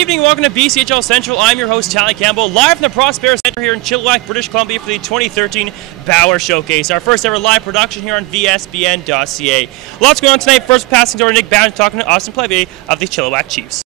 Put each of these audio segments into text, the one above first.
evening, welcome to BCHL Central. I'm your host, Tally Campbell, live from the Prospera Center here in Chilliwack, British Columbia for the 2013 Bauer Showcase, our first ever live production here on VSBN.ca. Lots going on tonight. First passing to our Nick Badge talking to Austin Plevy of the Chilliwack Chiefs.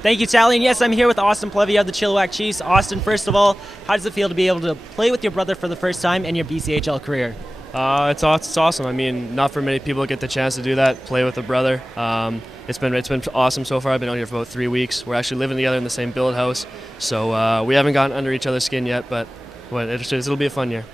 Thank you, Tally. And yes, I'm here with Austin Plevy of the Chilliwack Chiefs. Austin, first of all, how does it feel to be able to play with your brother for the first time in your BCHL career? Uh, it's, it's awesome. I mean, not for many people get the chance to do that, play with a brother. Um, it's been it's been awesome so far. I've been out here for about three weeks. We're actually living together in the same build house, so uh, we haven't gotten under each other's skin yet, but well, it'll be a fun year.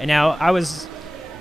And now I was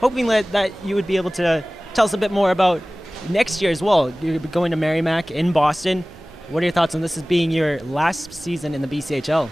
hoping that, that you would be able to tell us a bit more about next year as well. You're going to Merrimack in Boston. What are your thoughts on this as being your last season in the BCHL?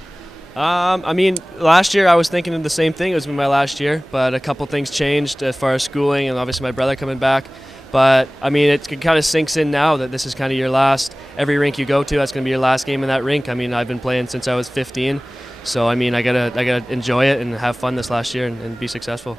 Um, I mean, last year I was thinking of the same thing. It was my last year, but a couple things changed as far as schooling and obviously my brother coming back. But I mean, it, kind of sinks in now that this is kind of your last. Every rink you go to, that's going to be your last game in that rink. I mean, I've been playing since I was 15, so I mean, I gotta I gotta enjoy it and have fun this last year and, and be successful.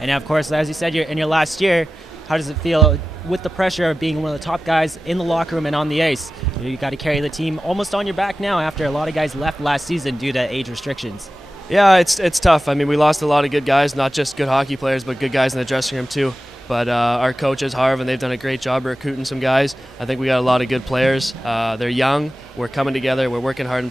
And of course, as you said, you're in your last year. How does it feel with the pressure of being one of the top guys in the locker room and on the ice? You got to carry the team almost on your back now after a lot of guys left last season due to age restrictions. Yeah, it's it's tough. I mean, we lost a lot of good guys, not just good hockey players, but good guys in the dressing room too. But uh, our coaches, Harv, and they've done a great job recruiting some guys. I think we got a lot of good players. Uh, they're young. We're coming together. We're working hard in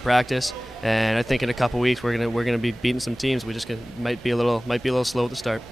practice, and I think in a couple weeks we're gonna we're gonna be beating some teams. We just might be a little might be a little slow at the start.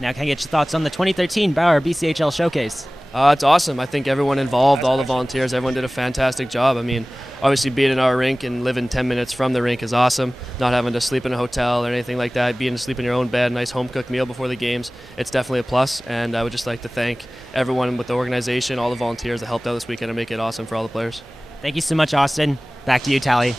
Now, can I get your thoughts on the 2013 Bauer BCHL Showcase? Uh, it's awesome. I think everyone involved, all the volunteers, everyone did a fantastic job. I mean, obviously being in our rink and living 10 minutes from the rink is awesome. Not having to sleep in a hotel or anything like that, being to sleep in your own bed, nice home cooked meal before the games, it's definitely a plus. And I would just like to thank everyone with the organization, all the volunteers that helped out this weekend and make it awesome for all the players. Thank you so much, Austin. Back to you, Tally.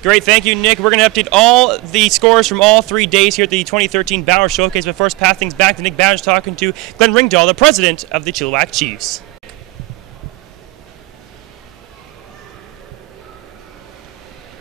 Great, thank you, Nick. We're going to update all the scores from all three days here at the 2013 Bauer Showcase. But first, pass things back to Nick Badge talking to Glenn Ringdahl, the president of the Chilliwack Chiefs.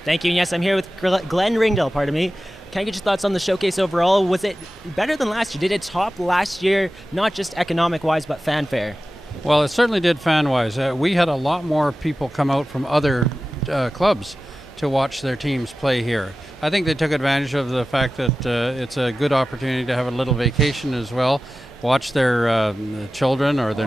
Thank you. And yes, I'm here with Glenn Ringdahl, pardon me. Can I get your thoughts on the showcase overall? Was it better than last year? Did it top last year, not just economic wise, but fanfare? Well, it certainly did fan wise. Uh, we had a lot more people come out from other uh, clubs to watch their teams play here. I think they took advantage of the fact that uh, it's a good opportunity to have a little vacation as well, watch their um, children or their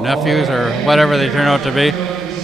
nephews or whatever they turn out to be.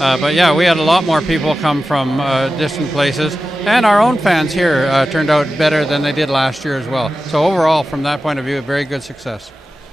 Uh, but yeah, we had a lot more people come from uh, distant places, and our own fans here uh, turned out better than they did last year as well. So overall, from that point of view, a very good success.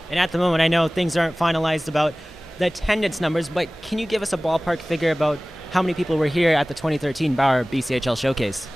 And at the moment, I know things aren't finalized about the attendance numbers, but can you give us a ballpark figure about how many people were here at the 2013 Bauer BCHL Showcase?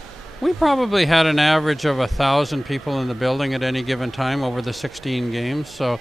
We probably had an average of a thousand people in the building at any given time over the 16 games. So,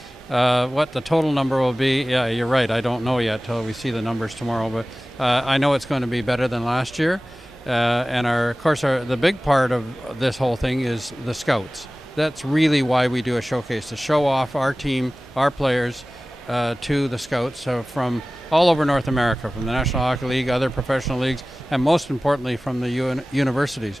uh, what the total number will be, yeah, you're right. I don't know yet till we see the numbers tomorrow, but uh, I know it's going to be better than last year. Uh, and our, of course, our, the big part of this whole thing is the scouts. That's really why we do a showcase to show off our team, our players, uh, to the scouts uh, from all over North America, from the National Hockey League, other professional leagues, and most importantly from the uni- universities,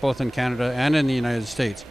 both in Canada and in the United States.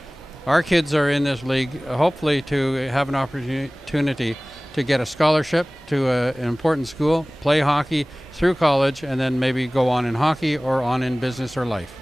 Our kids are in this league, uh, hopefully, to have an opportunity to get a scholarship to a, an important school, play hockey through college, and then maybe go on in hockey or on in business or life.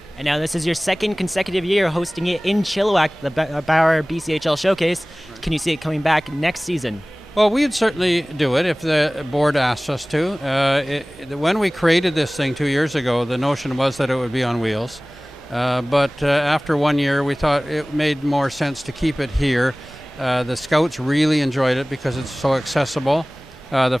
And now this is your second consecutive year hosting it in Chilliwack, the Bauer BCHL Showcase. Can you see it coming back next season? Well, we'd certainly do it if the board asked us to. Uh, it, when we created this thing two years ago, the notion was that it would be on wheels. Uh, but uh, after one year, we thought it made more sense to keep it here. Uh, the scouts really enjoyed it because it's so accessible. Uh, the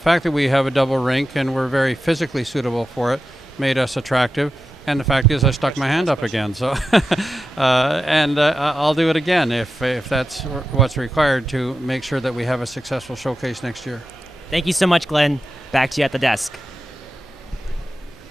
fact that we have a double rink and we're very physically suitable for it made us attractive. And the fact is, I stuck my hand up again. So, uh, and uh, I'll do it again if if that's what's required to make sure that we have a successful showcase next year. Thank you so much, Glenn. Back to you at the desk.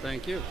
Thank you.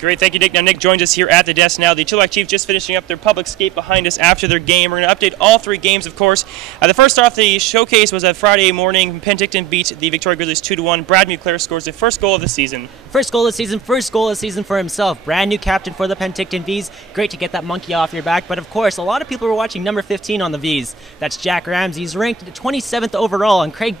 Great, thank you, Nick. Now, Nick joins us here at the desk now. The Chilliwack Chiefs just finishing up their public skate behind us after their game. We're going to update all three games, of course. Uh, the first off, the showcase was a Friday morning. Penticton beat the Victoria Grizzlies 2 to 1. Brad McClure scores the first goal of the season. First goal of the season, first goal of the season for himself. Brand new captain for the Penticton Vees. Great to get that monkey off your back. But of course, a lot of people were watching number 15 on the Vees. That's Jack Ramsey. He's ranked 27th overall on Craig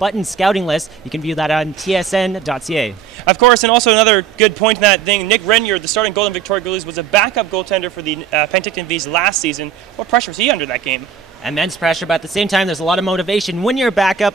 Button's scouting list. You can view that on tsn.ca. Of course, and also another good point in that thing Nick Renier, the starting goal in Victoria Grizzlies was a backup goaltender for the uh, Penticton Vees last season. What pressure was he under that game? Immense pressure, but at the same time, there's a lot of motivation. When you're a backup,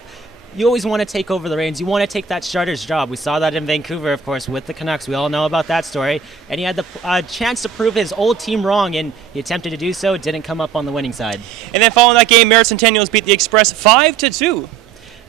you always want to take over the reins. You want to take that starter's job. We saw that in Vancouver, of course, with the Canucks. We all know about that story. And he had the uh, chance to prove his old team wrong, and he attempted to do so. It didn't come up on the winning side. And then following that game, Merritt Centennials beat the Express 5 to 2.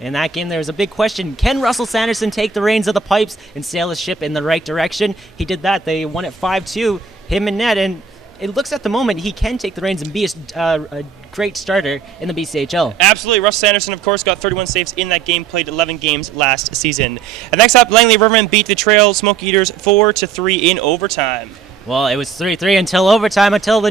In that game, there was a big question. Can Russell Sanderson take the reins of the pipes and sail the ship in the right direction? He did that. They won it 5 2, him and Ned. And it looks at the moment he can take the reins and be a, uh, a great starter in the BCHL. Absolutely. Russ Sanderson, of course, got 31 saves in that game, played 11 games last season. And next up, Langley Rivermen beat the Trail Smoke Eaters 4 to 3 in overtime. Well, it was 3 3 until overtime, until the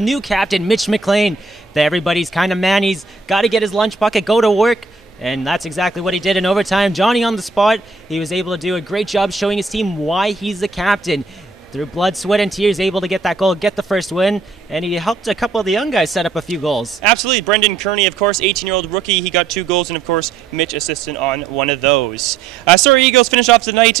new captain, Mitch McLean, that everybody's kind of man. He's got to get his lunch bucket, go to work. And that's exactly what he did in overtime. Johnny on the spot, he was able to do a great job showing his team why he's the captain. Through blood, sweat, and tears, able to get that goal, get the first win, and he helped a couple of the young guys set up a few goals. Absolutely. Brendan Kearney, of course, 18 year old rookie. He got two goals, and of course, Mitch assisted on one of those. Uh, Surrey Eagles finished off the night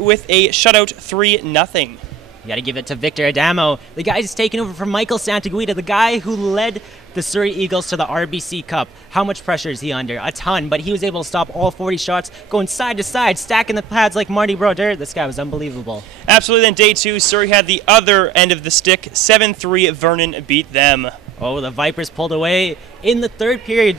with a shutout 3 0. You got to give it to Victor Adamo, the guy who's taken over from Michael Santaguida, the guy who led the Surrey Eagles to the RBC Cup. How much pressure is he under? A ton, but he was able to stop all 40 shots, going side to side, stacking the pads like Marty Brodeur. This guy was unbelievable. Absolutely. Then day two, Surrey had the other end of the stick. 7 3, Vernon beat them. Oh, the Vipers pulled away in the third period.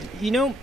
You know,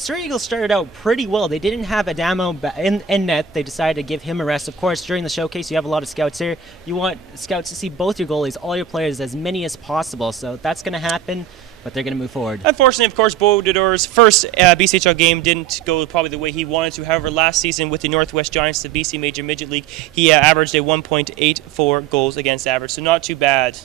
Surrey Eagles started out pretty well. They didn't have Adamo in, in, net. They decided to give him a rest. Of course, during the showcase, you have a lot of scouts here. You want scouts to see both your goalies, all your players, as many as possible. So that's going to happen, but they're going to move forward. Unfortunately, of course, Bo Dedore's first uh, BCHL game didn't go probably the way he wanted to. However, last season with the Northwest Giants, the BC Major Midget League, he uh, averaged a 1.84 goals against average. So not too bad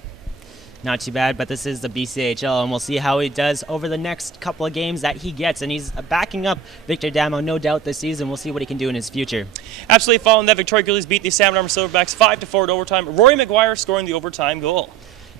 not too bad, but this is the BCHL, and we'll see how he does over the next couple of games that he gets. And he's backing up Victor Adamo, no doubt, this season. We'll see what he can do in his future. Absolutely. Following that, Victoria Grizzlies beat the Salmon Arm Silverbacks 5 to 4 in overtime. Rory McGuire scoring the overtime goal.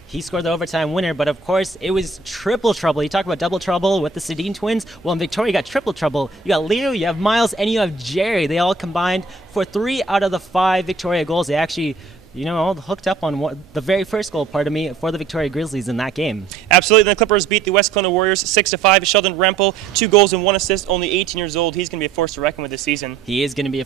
He scored the overtime winner, but of course it was triple trouble. You talk about double trouble with the Sedin twins. Well, in Victoria, you got triple trouble. You got Leo, you have Miles, and you have Jerry. They all combined for three out of the five Victoria goals. They actually you know, all hooked up on what, the very first goal, pardon me, for the Victoria Grizzlies in that game. Absolutely. The Clippers beat the West Kelowna Warriors 6 to 5. Sheldon Rempel, two goals and one assist, only 18 years old. He's going to be a force to reckon with this season. He is going to be a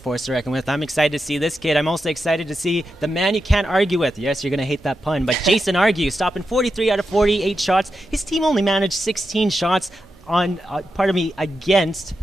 force to reckon with. I'm excited to see this kid. I'm also excited to see the man you can't argue with. Yes, you're going to hate that pun, but Jason Argue, stopping 43 out of 48 shots. His team only managed 16 shots on, uh, pardon me, against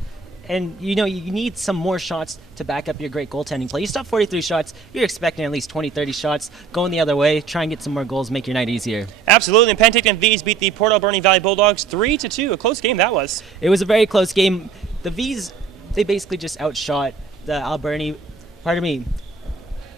and you know you need some more shots to back up your great goaltending play. You stop 43 shots, you're expecting at least 20, 30 shots. Going the other way, try and get some more goals, make your night easier. Absolutely. And Penticton Vees beat the Port Alberni Valley Bulldogs 3 to 2. A close game that was. It was a very close game. The Vees they basically just outshot the Alberni pardon me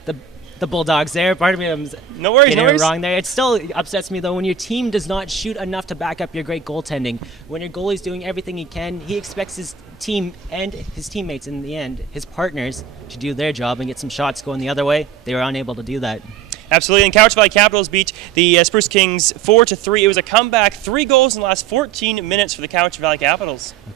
the the Bulldogs there. Pardon me, I'm no worries, no worries. wrong there. It still upsets me though when your team does not shoot enough to back up your great goaltending. When your goalie's doing everything he can, he expects his team and his teammates in the end, his partners, to do their job and get some shots going the other way. They were unable to do that. Absolutely. And Cowichan Valley Capitals beat the uh, Spruce Kings 4 to 3. It was a comeback, three goals in the last 14 minutes for the Cowichan Valley Capitals. Of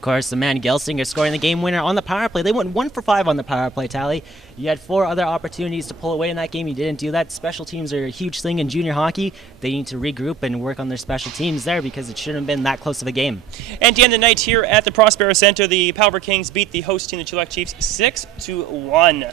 course, the man Gelsinger scoring the game winner on the power play. They went one for five on the power play tally. You had four other opportunities to pull away in that game. You didn't do that. Special teams are a huge thing in junior hockey. They need to regroup and work on their special teams there because it shouldn't have been that close of a game. And the end of the night here at the Prospera Center, the Palmer Kings beat the host team, the Chilliwack Chiefs, 6 to 1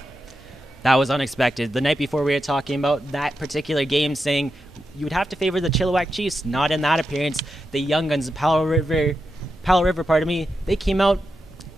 that was unexpected. The night before, we were talking about that particular game, saying you would have to favor the Chilliwack Chiefs. Not in that appearance. The Young Guns, the Powell River Powell River, pardon me, they came out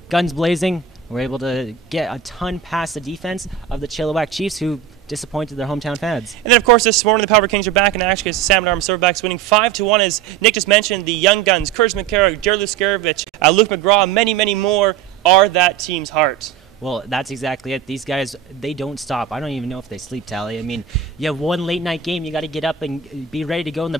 guns blazing, were able to get a ton past the defense of the Chilliwack Chiefs, who disappointed their hometown fans. And then, of course, this morning the Power Kings are back in action against the Salmon Arm Silverbacks, winning 5 to 1. As Nick just mentioned, the young guns, Kurz McCarrick, Jared Luskarevich, uh, Luke McGraw, many, many more are that team's heart. Well, that's exactly it. These guys, they don't stop. I don't even know if they sleep, Tally. I mean, you have one late night game, you got to get up and be ready to go in the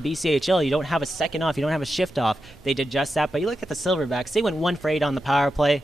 BCHL. You don't have a second off, you don't have a shift off. They did just that. But you look at the Silverbacks, they went one for eight on the power play.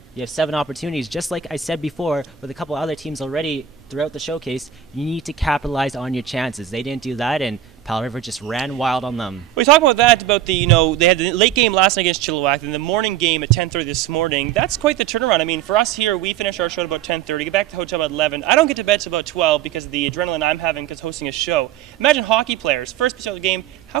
You have seven opportunities. Just like I said before, with a couple other teams already throughout the showcase, you need to capitalize on your chances. They didn't do that, and Powell River just ran wild on them. We talk about that, about the, you know, they had the late game last night against Chilliwack, and the morning game at 10.30 this morning. That's quite the turnaround. I mean, for us here, we finish our show at about 10.30, get back to the hotel at 11. I don't get to bed till about 12 because of the adrenaline I'm having because hosting a show. Imagine hockey players, first pitch of the game, how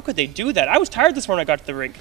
could they do that? I was tired this morning I got to the rink.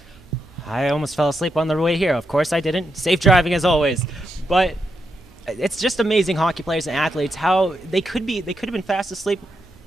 I almost fell asleep on the way here. Of course I didn't. Safe driving as always. But it's just amazing hockey players and athletes how they could be they could have been fast asleep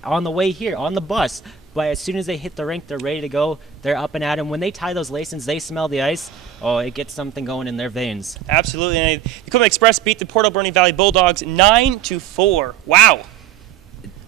on the way here on the bus but as soon as they hit the rink they're ready to go they're up and at 'em. when they tie those lacings they smell the ice oh it gets something going in their veins Absolutely. And the Coquitlam Express beat the Port Alberni Valley Bulldogs 9 to 4. Wow.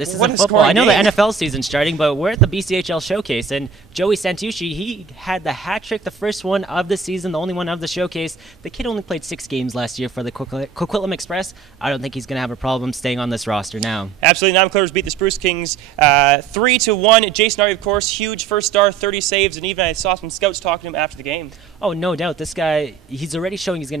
This What isn't a football. I know scoring the. NFL season's starting, but we're at the BCHL showcase, and Joey Santucci, he had the hat trick, the first one of the season, the only one of the showcase. The kid only played six games last year for the Coquitlam Express. I don't think he's going to have a problem staying on this roster now. Absolutely. Nine Clippers beat the Spruce Kings uh, 3 to 1. Jason Argue, of course, huge first star, 30 saves, and even I saw some scouts talking to him after the game. Oh, no doubt. This guy, he's already showing he's going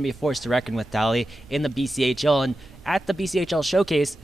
to be a force to reckon with, Tally, in the BCHL. And at the BCHL showcase,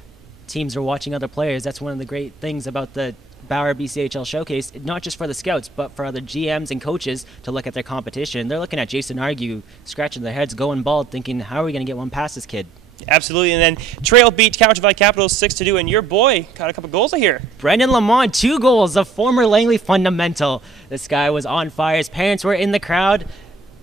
teams are watching other players. That's one of the great things about the Bauer BCHL showcase, not just for the scouts, but for other GMs and coaches to look at their competition. They're looking at Jason Argue, scratching their heads, going bald, thinking, how are we going to get one past this kid? Absolutely. And then Trail beat Cowichan Valley Capitals 6 to 2, and your boy got a couple goals here. Brendan Lamont, two goals, a former Langley fundamental. This guy was on fire. His parents were in the crowd.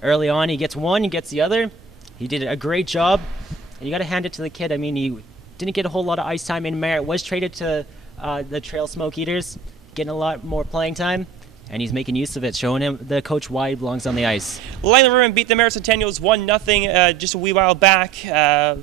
Early on, he gets one, he gets the other. He did a great job. And you got to hand it to the kid. I mean, he didn't get a whole lot of ice time in Merritt. Was traded to uh, the Trail Smoke Eaters, getting a lot more playing time. And he's making use of it, showing him the coach why he belongs on the ice. Langley River beat the Merritt Centennials 1 0 uh, just a wee while back. Uh,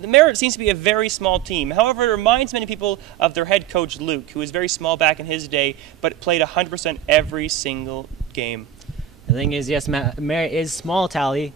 the Merritt seems to be a very small team. However, it reminds many people of their head coach Luke, who was very small back in his day, but played 100% every single game. The thing is, yes, Ma- Merritt is small tally,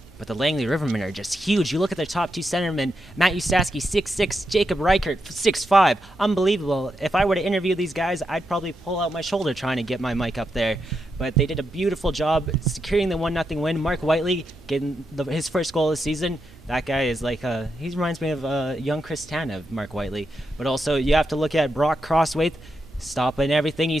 but the Langley Rivermen are just huge. You look at their top two centermen, Matt Ustaski, 6'6", Jacob Reichert, 6'5", unbelievable. If I were to interview these guys, I'd probably pull out my shoulder trying to get my mic up there. But they did a beautiful job securing the 1-0 win. Mark Whiteley getting the, his first goal of the season. That guy is like, uh, he reminds me of uh, young Chris Tanev, Mark Whiteley. But also, you have to look at Brock Crosswaith, stopping everything he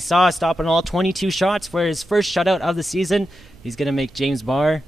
saw, stopping all 22 shots for his first shutout of the season. He's going to make James Barr,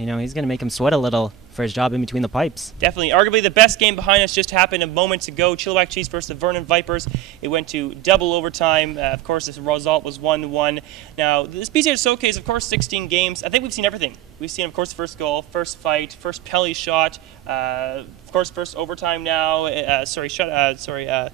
you know, he's going to make him sweat a little for his job in between the pipes. Definitely. Arguably the best game behind us just happened a moments ago. Chilliwack Chiefs versus the Vernon Vipers. It went to double overtime. Uh, of course, the result was 1-1. Now, this BCH Showcase, of course, 16 games. I think we've seen everything. We've seen, of course, first goal, first fight, first Pelly shot, uh, of course, first overtime now. Uh, sorry, shut, uh, sorry, uh,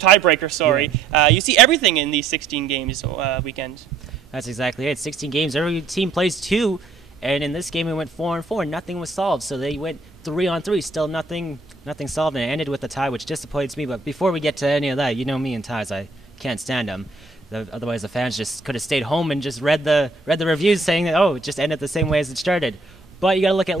tiebreaker, sorry. Uh, you see everything in these 16 games uh, weekend. That's exactly it. 16 games. Every team plays two, and in this game it went four and four. Nothing was solved, so they went three on three. Still nothing, nothing solved, and it ended with a tie, which disappoints me. But before we get to any of that, you know me and ties, I can't stand them. The, otherwise, the fans just could have stayed home and just read the read the reviews saying that oh, it just ended the same way as it started. But you got to look at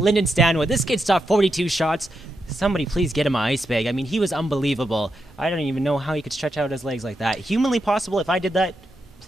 Lyndon Stanwood. This kid stopped 42 shots. Somebody please get him an ice bag. I mean, he was unbelievable. I don't even know how he could stretch out his legs like that. Humanly possible. If I did that,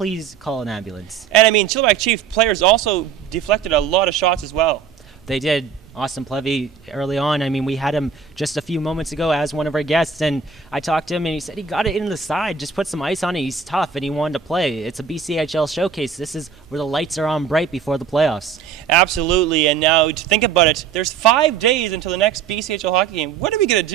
please call an ambulance. And I mean, Chilliwack Chief players also deflected a lot of shots as well. They did. Austin Plevy early on. I mean, we had him just a few moments ago as one of our guests, and I talked to him, and he said he got it in the side, just put some ice on it. He's tough, and he wanted to play. It's a BCHL showcase. This is where the lights are on bright before the playoffs. Absolutely. And now, to think about it, there's five days until the next BCHL hockey game. What are we going to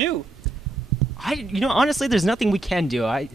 do? I, you know, honestly, there's nothing we can do. I,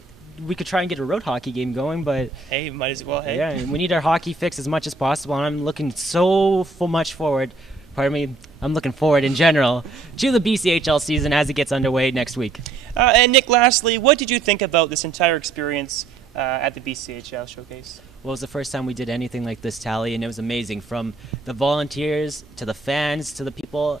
we could try and get a road hockey game going, but Hey, might as well. Hey. yeah, we need our hockey fix as much as possible, and I'm looking so full much forward. Pardon me, I'm looking forward in general to the BCHL season as it gets underway next week. Uh, and Nick, lastly, what did you think about this entire experience uh, at the BCHL showcase? Well, it was the first time we did anything like this tally, and it was amazing. From the volunteers to the fans to the people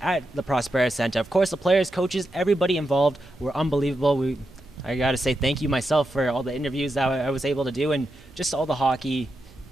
at the Prospera Center. Of course, the players, coaches, everybody involved were unbelievable. We, I got to say thank you myself for all the interviews that I was able to do, and just all the hockey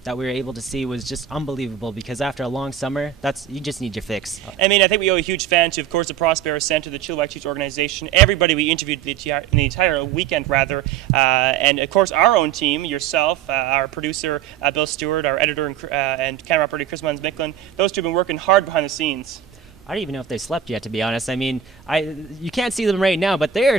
that we were able to see was just unbelievable because after a long summer, that's you just need your fix. I mean, I think we owe a huge fan to, of course, the Prospera Center, the Chilliwack Chiefs organization, everybody we interviewed the, in the entire weekend, rather, uh, and of course our own team, yourself, uh, our producer uh, Bill Stewart, our editor and, uh, and camera operator Chris Muns Micklin. Those two have been working hard behind the scenes. I don't even know if they slept yet, to be honest. I mean, I you can't see them right now, but they are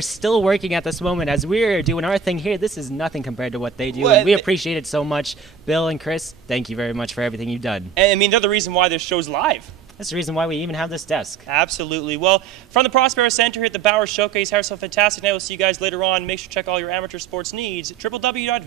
still working at this moment as we're doing our thing here. This is nothing compared to what they do. Well, we appreciate it so much. Bill and Chris, thank you very much for everything you've done. And I mean, they're the reason why this show's live. That's the reason why we even have this desk. Absolutely. Well, from the Prospera Center here at the Bauer Showcase, have yourself a fantastic night. We'll see you guys later on. Make sure to check all your amateur sports needs. www.vsbn.ca.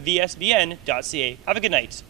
Have a good night.